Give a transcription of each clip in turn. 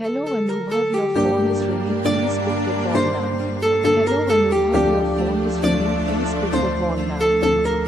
Hello Anubhav, your phone is ringing. Please pick the call now. Hello Anubhav, your phone is ringing. Please pick the call now.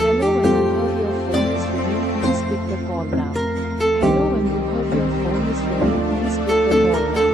Hello Anubhav, your phone is ringing. Please pick the call now. Hello Anubhav, your phone is ringing. Please pick the call now.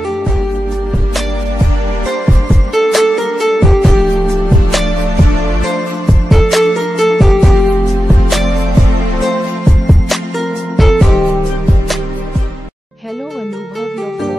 Hello Anubhav, your phone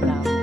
now.